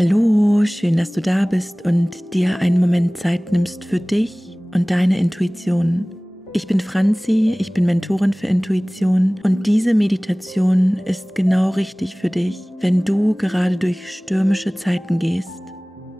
Hallo, schön, dass du da bist und dir einen Moment Zeit nimmst für dich und deine Intuition. Ich bin Franzi, ich bin Mentorin für Intuition und diese Meditation ist genau richtig für dich, wenn du gerade durch stürmische Zeiten gehst.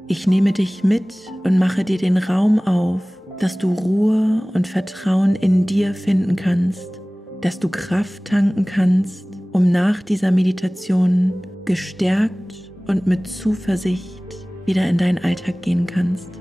Ich nehme dich mit und mache dir den Raum auf, dass du Ruhe und Vertrauen in dir finden kannst, dass du Kraft tanken kannst, um nach dieser Meditation gestärkt und mit Zuversicht wieder in deinen Alltag gehen kannst.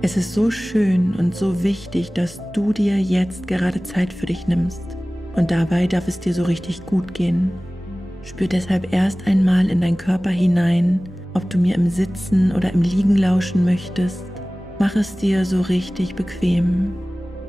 Es ist so schön und so wichtig, dass du dir jetzt gerade Zeit für dich nimmst. Und dabei darf es dir so richtig gut gehen. Spür deshalb erst einmal in deinen Körper hinein, ob du mir im Sitzen oder im Liegen lauschen möchtest. Mach es dir so richtig bequem.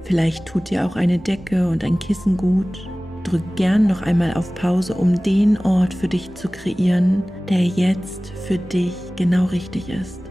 Vielleicht tut dir auch eine Decke und ein Kissen gut drück gern noch einmal auf Pause, um den Ort für dich zu kreieren, der jetzt für dich genau richtig ist.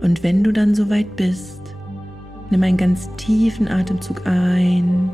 Und wenn du dann soweit bist, nimm einen ganz tiefen Atemzug ein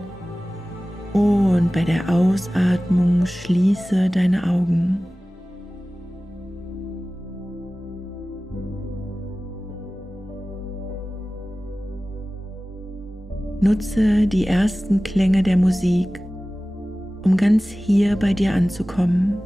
und bei der Ausatmung schließe deine Augen. Nutze die ersten Klänge der Musik, um ganz hier bei dir anzukommen.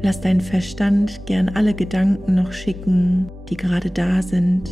Lass deinen Verstand gern alle Gedanken noch schicken, die gerade da sind.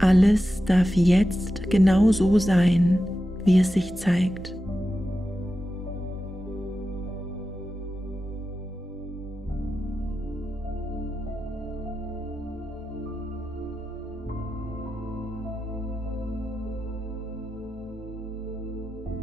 Alles darf jetzt genau so sein, wie es sich zeigt.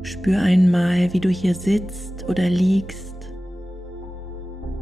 Spür einmal, wie du hier sitzt oder liegst.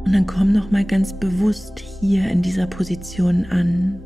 Und dann komm noch mal ganz bewusst hier in dieser Position an.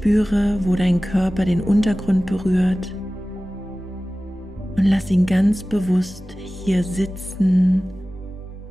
Spüre, wo dein Körper den Untergrund berührt und lass ihn ganz bewusst hier sitzen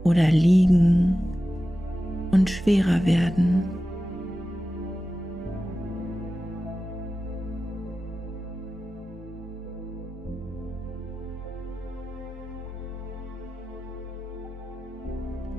oder liegen und schwerer werden.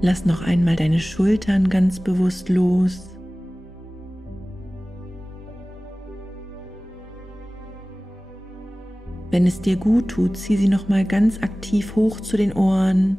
Lass noch einmal deine Schultern ganz bewusst los Wenn es dir gut tut, zieh sie noch mal ganz aktiv hoch zu den Ohren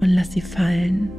und lass sie fallen.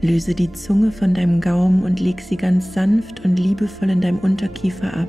Löse die Zunge von deinem Gaumen und leg sie ganz sanft und liebevoll in deinem Unterkiefer ab.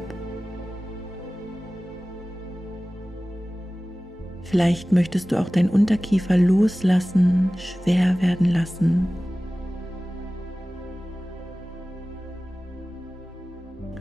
Vielleicht möchtest du auch deinen Unterkiefer loslassen, schwer werden lassen.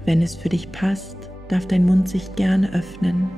Wenn es für dich passt, darf dein Mund sich gerne öffnen.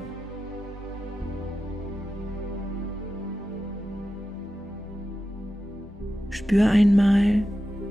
Spür einmal,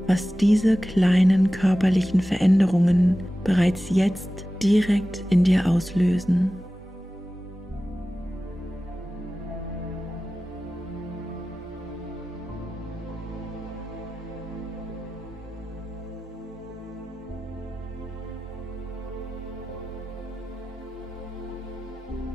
was diese kleinen körperlichen Veränderungen bereits jetzt direkt in dir auslösen.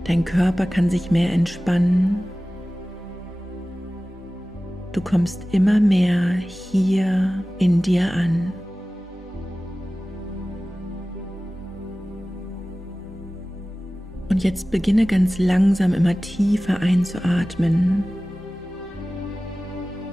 Dein Körper kann sich mehr entspannen. Du kommst immer mehr hier in dir an. Und jetzt beginne ganz langsam immer tiefer einzuatmen.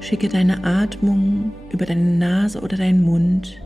Schicke deine Atmung über deine Nase oder deinen Mund,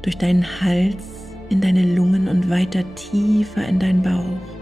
durch deinen Hals in deine Lungen und weiter tiefer in deinen Bauch.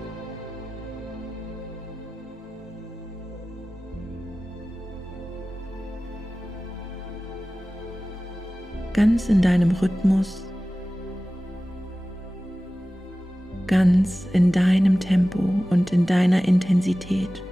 Ganz in deinem Rhythmus, ganz in deinem Tempo und in deiner Intensität.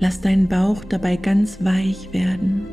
Lass deinen Bauch dabei ganz weich werden.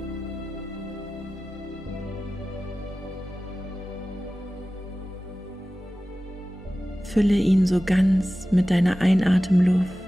Fülle ihn so ganz mit deiner Einatemluft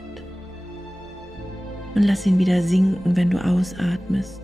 und lass ihn wieder sinken, wenn du ausatmest.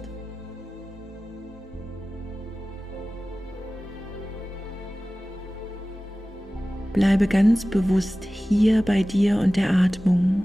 Bleibe ganz bewusst hier bei dir und der Atmung.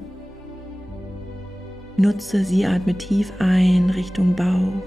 Nutze sie, atme tief ein Richtung Bauch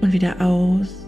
und wieder aus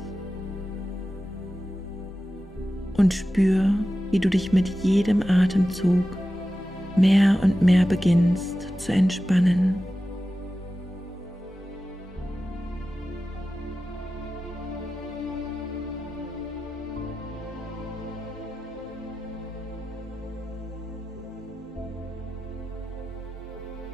und spür, wie du dich mit jedem Atemzug mehr und mehr beginnst zu entspannen.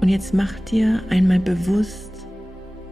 Und jetzt mach dir einmal bewusst,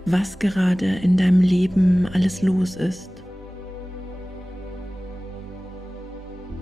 was gerade in deinem Leben alles los ist.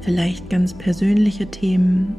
Vielleicht ganz persönliche Themen,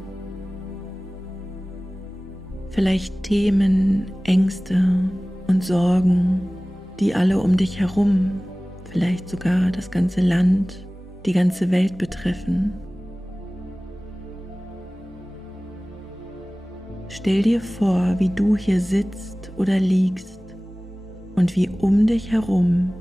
vielleicht Themen, Ängste und Sorgen, die alle um dich herum, vielleicht sogar das ganze Land, die ganze Welt betreffen. Stell dir vor, wie du hier sitzt oder liegst und wie um dich herum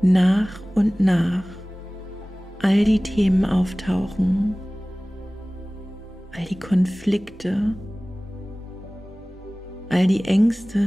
nach und nach all die Themen auftauchen, all die Konflikte, all die Ängste,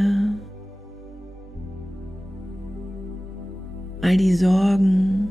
all die Sorgen,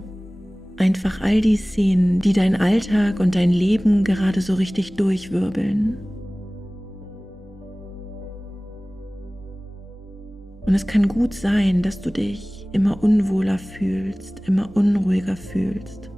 einfach all die Szenen, die dein Alltag und dein Leben gerade so richtig durchwirbeln. Und es kann gut sein, dass du dich immer unwohler fühlst, immer unruhiger fühlst.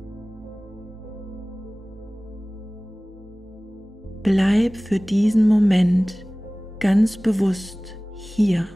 Bleib für diesen Moment ganz bewusst hier.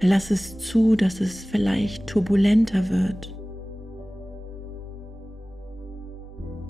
Lass es zu, dass es vielleicht turbulenter wird.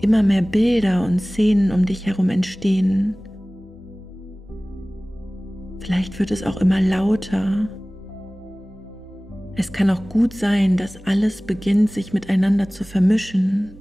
Immer mehr Bilder und Szenen um dich herum entstehen, Vielleicht wird es auch immer lauter. Es kann auch gut sein, dass alles beginnt, sich miteinander zu vermischen.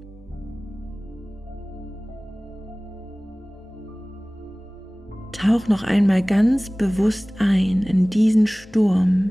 Tauch noch einmal ganz bewusst ein in diesen Sturm,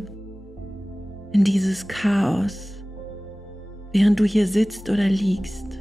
in dieses Chaos, während du hier sitzt oder liegst.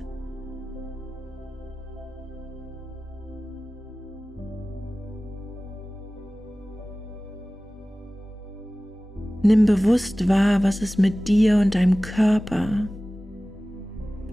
Nimm bewusst wahr, was es mit dir und deinem Körper,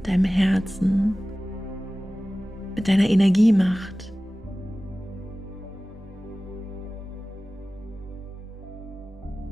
deinem Herzen, mit deiner Energie macht.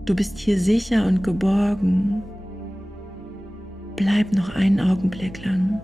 Du bist hier sicher und geborgen. Bleib noch einen Augenblick lang.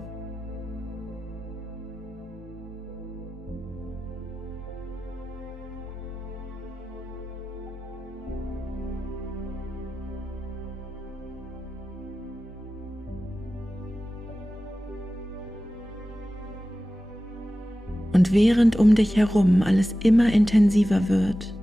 Und während um dich herum alles immer intensiver wird,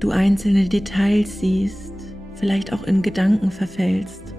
du einzelne Details siehst, vielleicht auch in Gedanken verfällst,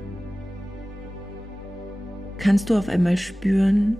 kannst du auf einmal spüren,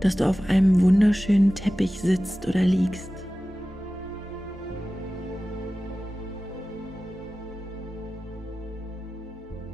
dass du auf einem wunderschönen Teppich sitzt oder liegst.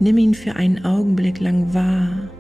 Nimm ihn für einen Augenblick lang wahr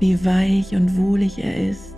wie weich und wohlig er ist.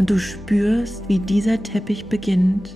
Und du spürst, wie dieser Teppich beginnt,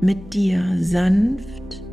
mit dir sanft,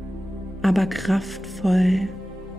aber kraftvoll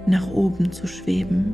nach oben zu schweben.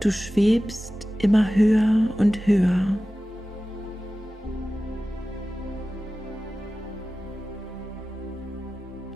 Du schwebst immer höher und höher.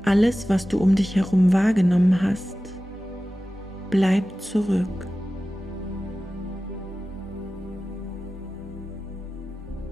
Alles, was du um dich herum wahrgenommen hast, bleibt zurück.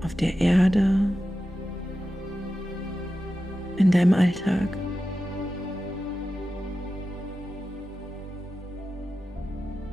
Auf der Erde, in deinem Alltag.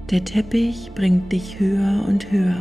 Der Teppich bringt dich höher und höher.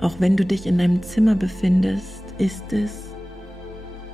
Auch wenn du dich in deinem Zimmer befindest, ist es,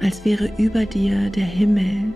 als wäre über dir der Himmel.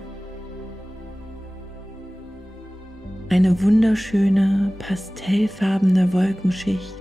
Eine wunderschöne, pastellfarbene Wolkenschicht.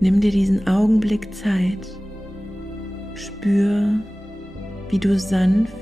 Nimm dir diesen Augenblick Zeit. Spür, wie du sanft,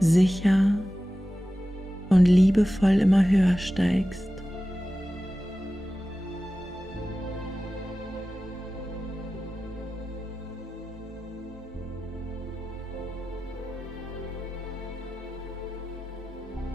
sicher und liebevoll immer höher steigst.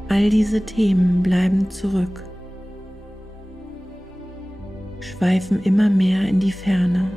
All diese Themen bleiben zurück, schweifen immer mehr in die Ferne.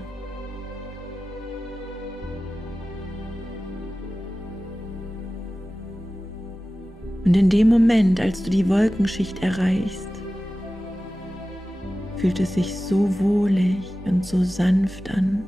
Und in dem Moment, als du die Wolkenschicht erreichst, fühlt es sich so wohlig und so sanft an.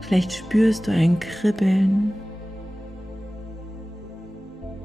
Vielleicht spürst du ein Kribbeln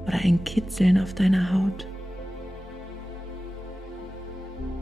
oder ein Kitzeln auf deiner Haut.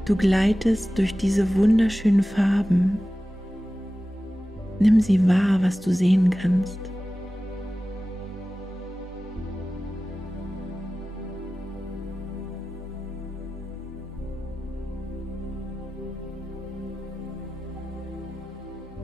Du gleitest durch diese wunderschönen Farben Nimm sie wahr, was du sehen kannst.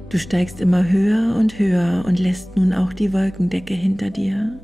Du steigst immer höher und höher und lässt nun auch die Wolkendecke hinter dir.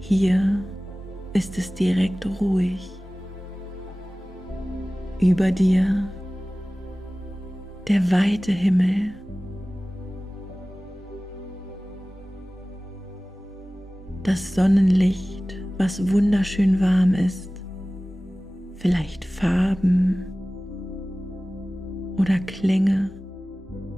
Hier ist es direkt ruhig. Über dir der weite Himmel. Das Sonnenlicht, was wunderschön warm ist. Vielleicht Farben oder Klänge.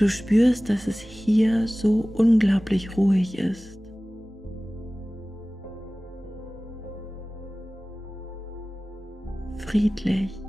Du spürst, dass es hier so unglaublich ruhig ist. Friedlich.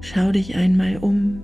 Schau dich einmal um.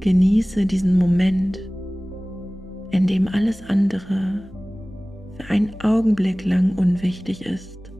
Genieße diesen Moment, in dem alles andere für einen Augenblick lang unwichtig ist.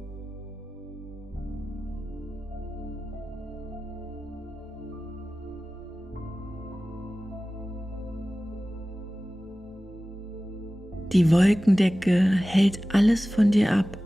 Die Wolkendecke hält alles von dir ab,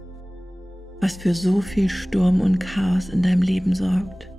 was für so viel Sturm und Chaos in deinem Leben sorgt.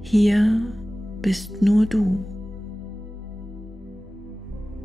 Hier bist nur du.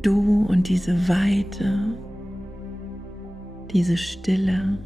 Du und diese Weite, diese Stille.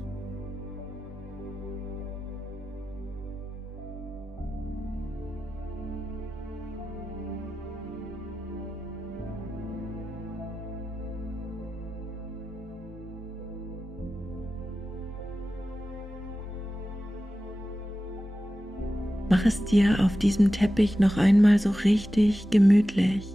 Mach es dir auf diesem Teppich noch einmal so richtig gemütlich.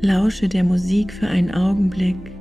Lausche der Musik für einen Augenblick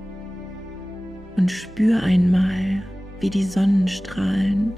und spür einmal, wie die Sonnenstrahlen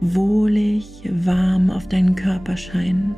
wohlig warm auf deinen Körper scheinen.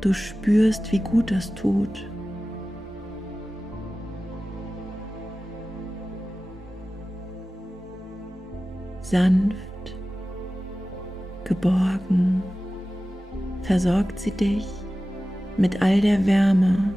Du spürst, wie gut das tut. Sanft, geborgen, versorgt sie dich mit all der Wärme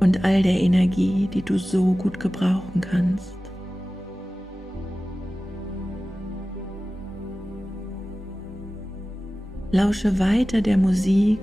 und all der Energie, die du so gut gebrauchen kannst. Lausche weiter der Musik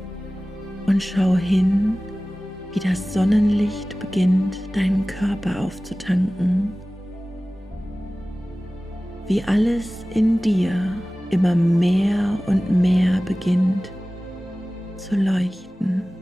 und schau hin, wie das Sonnenlicht beginnt, deinen Körper aufzutanken. Wie alles in dir immer mehr und mehr beginnt zu leuchten.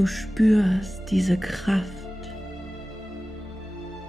Du spürst diese Kraft,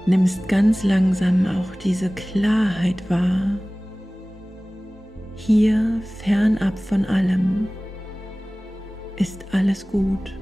nimmst ganz langsam auch diese Klarheit wahr, hier fernab von allem ist alles gut.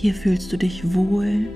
Hier fühlst du dich wohl.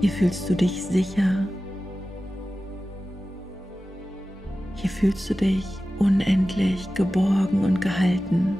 Hier fühlst du dich sicher. Hier fühlst du dich unendlich geborgen und gehalten.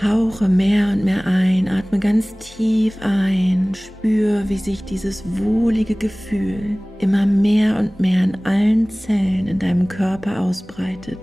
Tauche mehr und mehr ein, atme ganz tief ein, spür, wie sich dieses wohlige Gefühl immer mehr und mehr in allen Zellen in deinem Körper ausbreitet.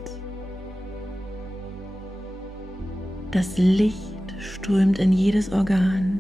Das Licht strömt in jedes Organ,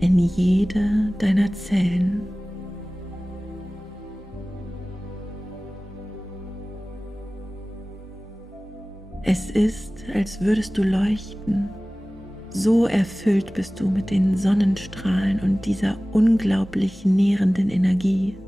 in jede deiner Zellen. Es ist, als würdest du leuchten. So erfüllt bist du mit den Sonnenstrahlen und dieser unglaublich nährenden Energie.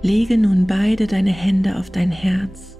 Lege nun beide deine Hände auf dein Herz.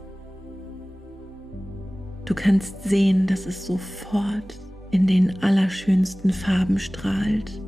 Du kannst sehen, dass es sofort in den allerschönsten Farben strahlt.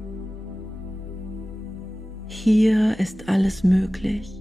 Hier ist alles möglich.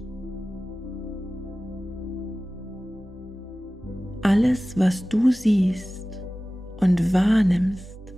Alles, was du siehst und wahrnimmst,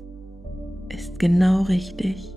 ist genau richtig.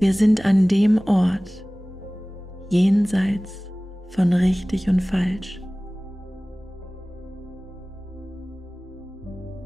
Wir sind an dem Ort jenseits von richtig und falsch.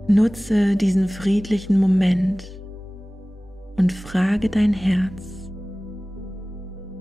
Nutze diesen friedlichen Moment und frage dein Herz,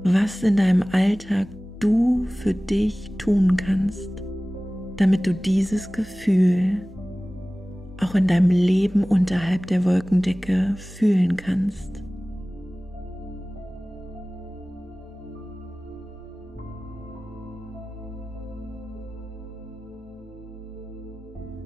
was in deinem Alltag du für dich tun kannst, damit du dieses Gefühl auch in deinem Leben unterhalb der Wolkendecke fühlen kannst.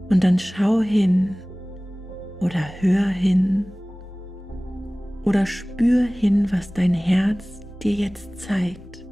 Und dann schau hin oder hör hin oder spür hin, was dein Herz dir jetzt zeigt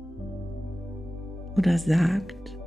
oder sagt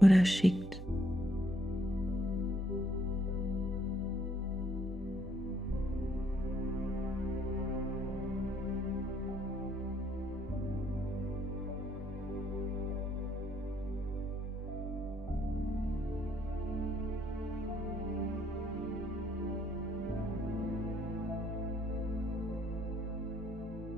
oder schickt.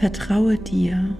Vertraue dir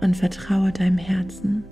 und vertraue deinem Herzen,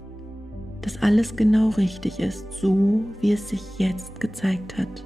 dass alles genau richtig ist, so wie es sich jetzt gezeigt hat.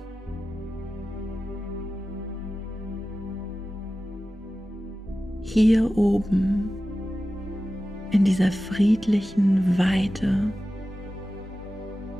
Hier oben in dieser friedlichen Weite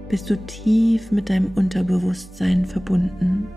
bist du tief mit deinem Unterbewusstsein verbunden.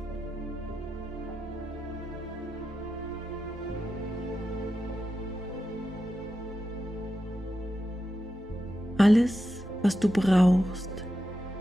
Was du brauchst,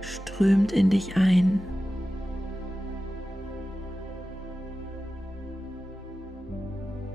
strömt in dich ein.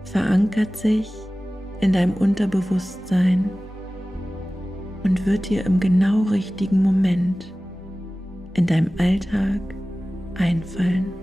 Verankert sich in deinem Unterbewusstsein und wird dir im genau richtigen Moment in deinem Alltag einfallen.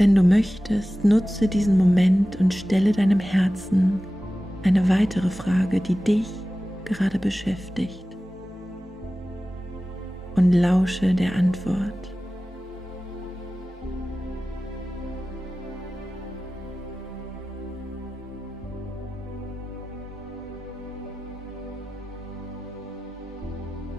Wenn du möchtest, nutze diesen Moment und stelle deinem Herzen eine weitere Frage, die dich gerade beschäftigt. Und lausche der Antwort.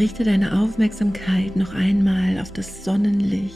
Richte deine Aufmerksamkeit noch einmal auf das Sonnenlicht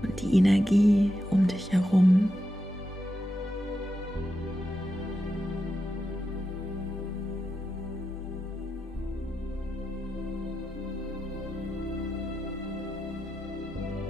und die Energie um dich herum.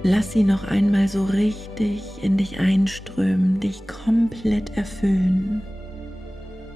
Lass sie noch einmal so richtig in dich einströmen, dich komplett erfüllen.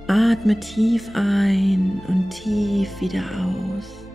Atme tief ein und tief wieder aus.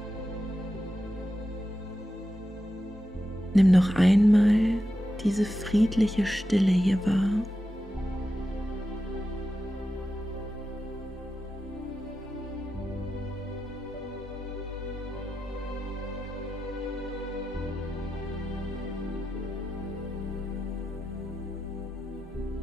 Nimm noch einmal diese friedliche Stille hier wahr.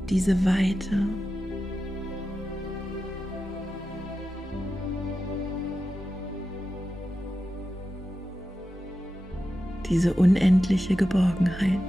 Diese Weite. Diese unendliche Geborgenheit.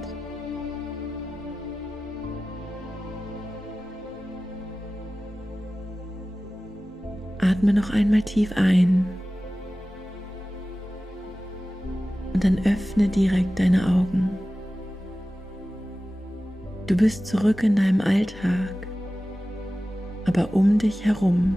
Atme noch einmal tief ein und dann öffne direkt deine Augen. Du bist zurück in deinem Alltag, aber um dich herum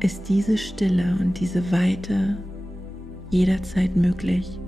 ist diese Stille und diese Weite jederzeit möglich.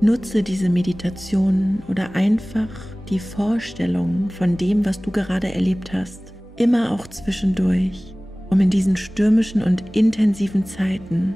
Nutze diese Meditation oder einfach die Vorstellung von dem, was du gerade erlebt hast, immer auch zwischendurch, um in diesen stürmischen und intensiven Zeiten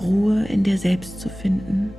Ruhe in dir selbst zu finden,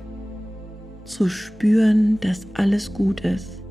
zu spüren, dass alles gut ist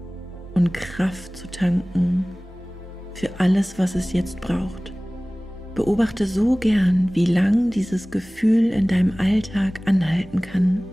und Kraft zu tanken für alles, was es jetzt braucht. Beobachte so gern, wie lang dieses Gefühl in deinem Alltag anhalten kann.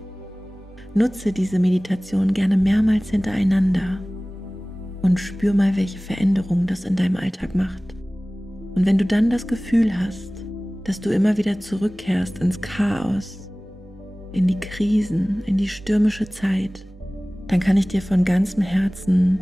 Nutze diese Meditation gerne mehrmals hintereinander und spür mal, welche Veränderungen das in deinem Alltag macht. Und wenn du dann das Gefühl hast, dass du immer wieder zurückkehrst ins Chaos, in die Krisen, in die stürmische Zeit, dann kann ich dir von ganzem Herzen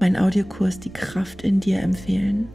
meinen Audiokurs Die Kraft in dir empfehlen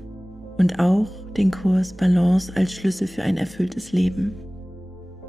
und auch den Kurs Balance als Schlüssel für ein erfülltes Leben.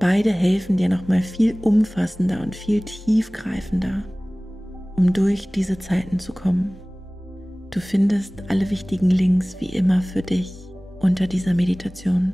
Beide helfen dir nochmal viel umfassender und viel tiefgreifender, um durch diese Zeiten zu kommen. Du findest alle wichtigen Links wie immer für dich unter dieser Meditation.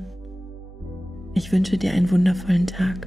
Ich wünsche dir einen wundervollen Tag.